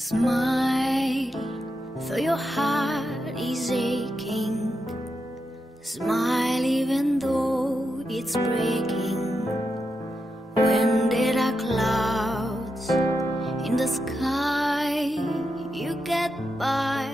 Smile, though your heart is aching. Smile, even though it's breaking. When there are clouds in the sky, you get by.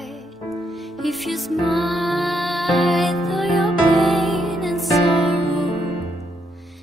If you smile, though your pain and sorrow.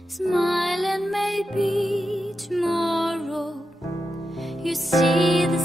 Smile, and maybe tomorrow you see the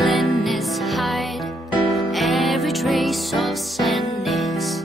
with hide every trace of sadness.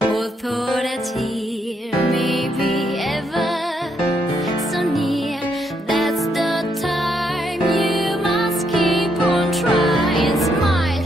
Although that tear may be ever so near, that's the time you must keep on trying. Smile.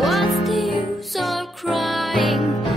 What's the use of crying?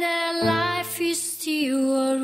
That life is still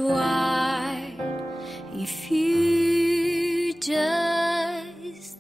if you just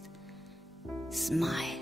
smile.